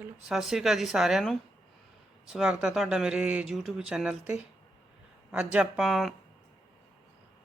ਚਲੋ। ਸਤਿ ਸ਼੍ਰੀ ਅਕਾਲ ਜੀ ਸਾਰਿਆਂ ਨੂੰ। ਸਵਾਗਤ ਹੈ ਤੁਹਾਡਾ ਮੇਰੇ YouTube ਚੈਨਲ ਤੇ। ਅੱਜ ਆਪਾਂ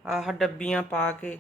ਆਹ ਡੱਬੀਆਂ ਪਾ ਕੇ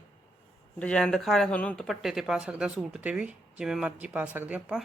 ਡਿਜ਼ਾਈਨ ਦਿਖਾ ਰਿਹਾ ਤੁਹਾਨੂੰ ਦੁਪੱਟੇ ਤੇ ਪਾ ਸਕਦੇ ਹਾਂ ਸੂਟ ਤੇ ਵੀ, ਜਿਵੇਂ ਮਰਜ਼ੀ ਪਾ ਸਕਦੇ ਆਪਾਂ।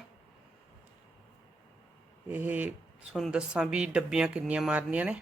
ਇਹ ਤੁਹਾਨੂੰ ਦੱਸਾਂ ਵੀ ਡੱਬੀਆਂ ਕਿੰਨੀਆਂ ਮਾਰਨੀਆਂ ਨੇ।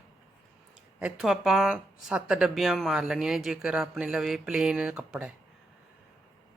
ਇੱਥੋਂ ਆਪਾਂ 7 ਡੱਬੀਆਂ ਮਾਰ ਲੈਣੀਆਂ ਨੇ, ਜੇਕਰ ਆਪਣੇ ਲਵੇ ਪਲੇਨ ਕੱਪੜਾ ਹੈ।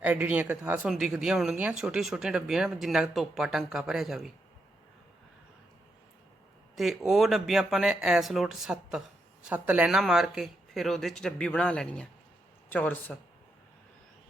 ਐਡੀਆਂ ਕਥਾ ਤੁਹਾਨੂੰ ਦਿਖਦੀਆਂ ਹੋਣਗੀਆਂ ਛੋਟੀਆਂ ਛੋਟੀਆਂ ਡੱਬੀਆਂ ਜਿੰਨਾ ਕੁ ਤੋਪਾ ਟੰਕਾ ਭਰਿਆ ਜਾਵੇ। ਤੇ ਉਹ ਡੱਬੀਆਂ ਆਪਾਂ ਨੇ ਐਸ ਲੋਟ 7 7 ਲੈਣਾ ਮਾਰ ਕੇ, ਫਿਰ ਉਹਦੇ ਚ ਡੱਬੀ ਬਣਾ ਲੈਣੀ ਆ ਚੌਰਸ।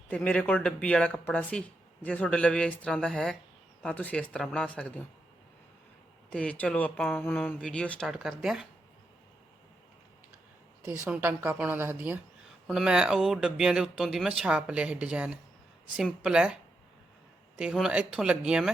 ਤੇ ਮੇਰੇ ਕੋਲ ਡੱਬੀ ਵਾਲਾ ਕੱਪੜਾ ਸੀ, ਜੇ ਤੁਹਾਡੇ ਲਵੇ ਇਸ ਤਰ੍ਹਾਂ ਦਾ ਹੈ, ਤਾਂ ਤੁਸੀਂ ਇਸ ਤਰ੍ਹਾਂ ਬਣਾ ਸਕਦੇ ਹੋ। ਤੇ ਚਲੋ ਆਪਾਂ ਹੁਣ ਵੀਡੀਓ ਸਟਾਰਟ ਕਰਦੇ ਹਾਂ। ਤੇ ਤੁਹਾਨੂੰ ਟੰਕਾ ਪਾਉਣਾ ਦੱਸਦੀ ਆ ਹੁਣ ਮੈਂ ਉਹ ਡੱਬੀਆਂ ਦੇ ਉੱਤੋਂ ਦੀ ਮੈਂ ਛਾਪ ਲਿਆ ਇਹ ਡਿਜ਼ਾਈਨ ਸਿੰਪਲ ਹੈ ਤੇ ਹੁਣ ਇੱਥੋਂ ਲੱਗੀਆਂ ਮੈਂ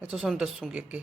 ਇੱਥੋਂ ਤੁਹਾਨੂੰ ਦੱਸੂਗੀ ਅੱਗੇ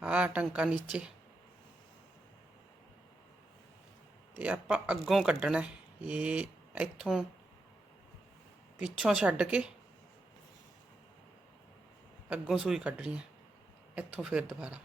ਆਹ ਟੰਕਾ ਨੀਚੇ ਤੇ ਆਪਾਂ ਅੱਗੋਂ ਕੱਢਣਾ ਹੈ। ਇਹ ਇੱਥੋਂ ਪਿੱਛੋਂ ਛੱਡ ਕੇ ਅੱਗੋਂ ਸੂਈ ਕੱਢਣੀ ਹੈ ਇੱਥੋਂ ਫਿਰ ਦੁਬਾਰਾ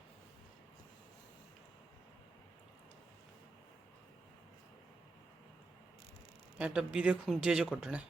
ਇਹ ਡੱਬੀ ਦੇ ਖੁੰਝੇ 'ਚ ਕੱਢਣਾ ਹੈ।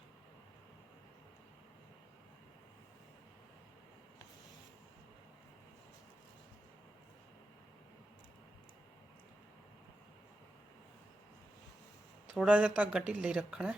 ਥੋੜਾ ਜਿਹਾ ਧਾਗਾ ਢਿੱਲੇ ਹੀ ਰੱਖਣਾ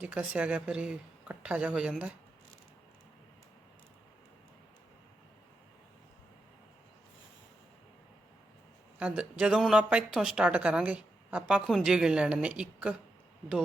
ਜੇ ਕੱਸਿਆ ਗਿਆ ਫਿਰ ਇਹ ਇਕੱਠਾ ਜਿਹਾ ਹੋ ਜਾਂਦਾ ਜਦੋਂ ਹੁਣ ਆਪਾਂ ਇੱਥੋਂ ਸਟਾਰਟ ਕਰਾਂਗੇ, ਆਪਾਂ ਖੁੰਝੇ ਗਿਣ ਲੈਣੇ ਨੇ 1 2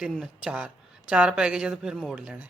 3 4 ਚਾਰ ਪੈ ਗਏ ਜਦੋਂ ਫਿਰ ਮੋੜ ਲੈਣਾ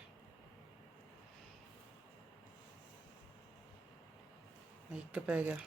ਇੱਕ ਪੈ ਗਿਆ।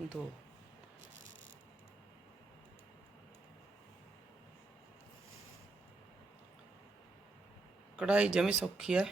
ਦੋ ਕਢਾਈ ਜਮੀ ਸੌਖੀ ਹੈ।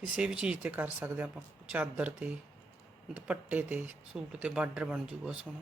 ਕਿਸੇ ਵੀ ਚੀਜ਼ ਤੇ ਕਰ ਸਕਦੇ ਆਪਾਂ। ਚਾਦਰ ਤੇ, ਦੁਪੱਟੇ ਤੇ, ਸੂਟ ਤੇ ਬਾਰਡਰ ਬਣ ਜੂਗਾ ਸੋਹਣਾ।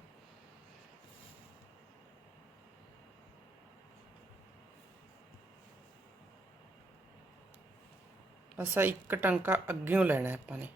ਬਸ ਇੱਕ ਟੰਕਾ ਅੱਗਿਓਂ ਲੈਣਾ ਆਪਾਂ ਨੇ।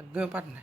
ਅੱਗੇ ਭਰਨਾ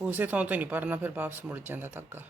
ਉਸੇ ਥਾਂ ਤੋਂ ਨਹੀਂ ਭਰਨਾ ਫਿਰ ਵਾਪਸ ਮੁੜ ਜਾਂਦਾ ਧਾਗਾ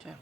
ਚਲੋ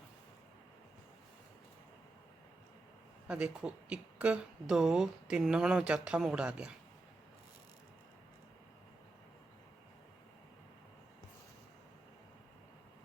ਆ ਦੇਖੋ 1 2 3 ਹੁਣ ਚੌਥਾ ਮੋੜ ਆ ਗਿਆ।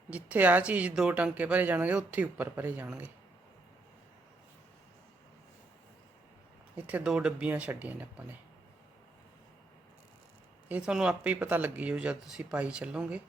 ਜਿੱਥੇ ਆ ਚੀਜ਼ ਦੋ ਟੰਕੇ ਭਰੇ ਜਾਣਗੇ, ਉੱਥੇ ਹੀ ਉੱਪਰ ਭਰੇ ਜਾਣਗੇ। ਇੱਥੇ ਦੋ ਡੱਬੀਆਂ ਛੱਡੀਆਂ ਨੇ ਆਪਾਂ ਨੇ। ਇਹ ਤੁਹਾਨੂੰ ਆਪੇ ਹੀ ਪਤਾ ਲੱਗੀ ਜਾਊ ਜਦ ਤੁਸੀਂ ਪਾਈ ਚੱਲੋਗੇ।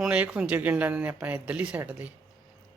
ਹੁਣ ਇਹ ਖੁੰਝੇ ਗਿਣ ਲੈਣੇ ਨੇ ਆਪਾਂ ਇਧਰਲੀ ਸਾਈਡ ਦੇ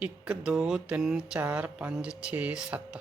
1 2 3 4 5 6 7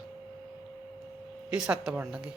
ਇਹ 7 ਬਣਨਗੇ।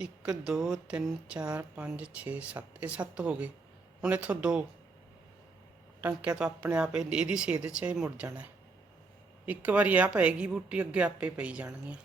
1 2 3 4 5 6 7 ਇਹ ਸੱਤ ਹੋ ਗਏ। ਹੁਣ ਇੱਥੋਂ ਦੋ। ਟਾਂਕਿਆਂ ਤੋਂ ਆਪਣੇ ਆਪ ਇਹਦੀ ਸੇਧ 'ਚ ਇਹ ਮੁੜ ਜਾਣਾ। ਇੱਕ ਵਾਰੀ ਆ ਪਏਗੀ ਬੂਟੀ, ਅੱਗੇ ਆਪੇ ਪਈ ਜਾਣਗੀਆਂ।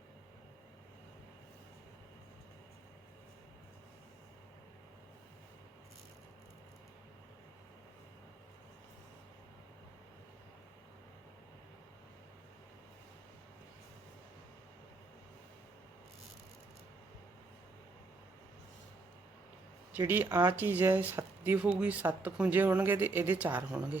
ਜਿਹੜੀ ਆ ਚੀਜ਼ ਹੈ, ਸੱਤ ਦੀ ਹੋਊਗੀ, ਸੱਤ ਖੁੰਝੇ ਹੋਣਗੇ ਤੇ ਇਹਦੇ ਚਾਰ ਹੋਣਗੇ।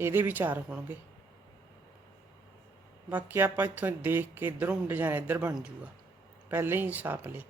ਇਹਦੇ ਵੀ ਚਾਰ ਹੋਣਗੇ। ਬਾਕੀ ਆਪਾਂ ਇੱਥੋਂ ਦੇਖ ਕੇ ਇਧਰੋਂ ਡਿਜ਼ਾਈਨ ਇੱਧਰ ਬਣ ਜੂਗਾ। ਪਹਿਲੇ ਹੀ ਛਾਪ ਲਏ।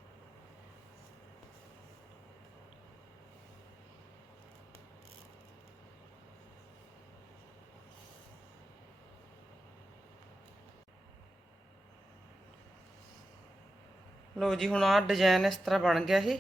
ਲੋ ਜੀ, ਹੁਣ ਆਹ ਡਿਜ਼ਾਈਨ ਇਸ ਤਰ੍ਹਾਂ ਬਣ ਗਿਆ ਇਹ।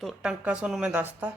ਤੋ ਟੰਕਾ ਤੁਹਾਨੂੰ ਮੈਂ ਦੱਸਤਾ।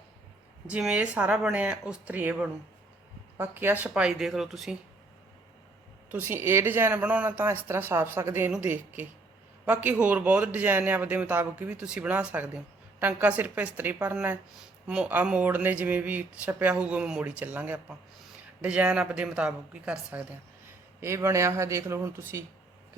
ਜਿਵੇਂ ਇਹ ਸਾਰਾ ਬਣਿਆ, ਉਸ ਤਰੀ ਇਹ ਬਣੂ। ਬਾਕੀ ਆ ਛਪਾਈ ਦੇਖ ਲਓ ਤੁਸੀਂ। ਤੁਸੀਂ ਇਹ ਡਿਜ਼ਾਈਨ ਬਣਾਉਣਾ ਤਾਂ ਇਸ ਤਰ੍ਹਾਂ ਛਾਪ ਸਕਦੇ ਇਹਨੂੰ ਦੇਖ ਕੇ। ਬਾਕੀ ਹੋਰ ਬਹੁਤ ਡਿਜ਼ਾਈਨ ਨੇ ਆਪਦੇ ਮੁਤਾਬਕ ਵੀ ਤੁਸੀਂ ਬਣਾ ਸਕਦੇ ਹੋ। ਟੰਕਾ ਸਿਰਫ ਇਸ ਤਰ੍ਹਾਂ ਭਰਨਾ ਹੈ। ਆ ਮੋੜ ਨੇ ਜਿਵੇਂ ਵੀ ਛਪਿਆ ਹੋਊਗਾ ਉਹ ਮੋੜੀ ਚੱਲਾਂਗੇ ਆਪਾਂ। ਡਿਜ਼ਾਈਨ ਆਪਦੇ ਮੁਤਾਬਕ ਹੀ ਕਰ ਸਕਦੇ ਆ ਇਹ ਬਣਿਆ ਹੋਇਆ ਦੇਖ ਲਓ ਹੁਣ ਤੁਸੀਂ।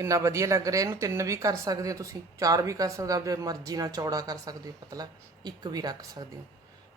ਕਿੰਨਾ ਵਧੀਆ ਲੱਗ ਰਿਹਾ, ਇਹਨੂੰ ਤਿੰਨ ਵੀ ਕਰ ਸਕਦੇ ਹੋ ਤੁਸੀਂ, ਚਾਰ ਵੀ ਕਰ ਸਕਦੇ ਹੋ ਆਪਣੀ ਮਰਜ਼ੀ ਨਾਲ ਚੌੜਾ ਕਰ ਸਕਦੇ ਹੋ, ਪਤਲਾ, ਇੱਕ ਵੀ ਰੱਖ ਸਕਦੇ ਹੋ।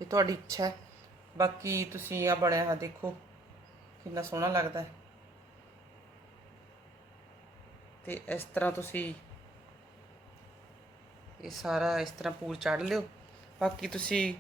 ਇਹ ਤੁਹਾਡੀ ਇੱਛਾ ਹੈ। ਬਾਕੀ ਤੁਸੀਂ ਆ ਬਣਿਆ ਹੋਇਆ ਦੇਖੋ, ਕਿੰਨਾ ਸੋਹਣਾ ਲੱਗਦਾ ਹੈ। ਤੇ ਇਸ ਤਰ੍ਹਾਂ ਤੁਸੀਂ ਇਹ ਸਾਰਾ ਇਸ ਤਰ੍ਹਾਂ ਪੂਰ ਚੜ ਲਿਓ। ਬਾਕੀ ਤੁਸੀਂ,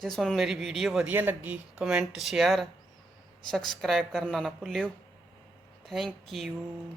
ਜੇ ਤੁਹਾਨੂੰ ਮੇਰੀ ਵੀਡੀਓ ਵਧੀਆ ਲੱਗੀ, ਕਮੈਂਟ, ਸ਼ੇਅਰ, ਸਬਸਕ੍ਰਾਈਬ ਕਰਨਾ ਨਾ ਭੁੱਲਿਓ। Thank you.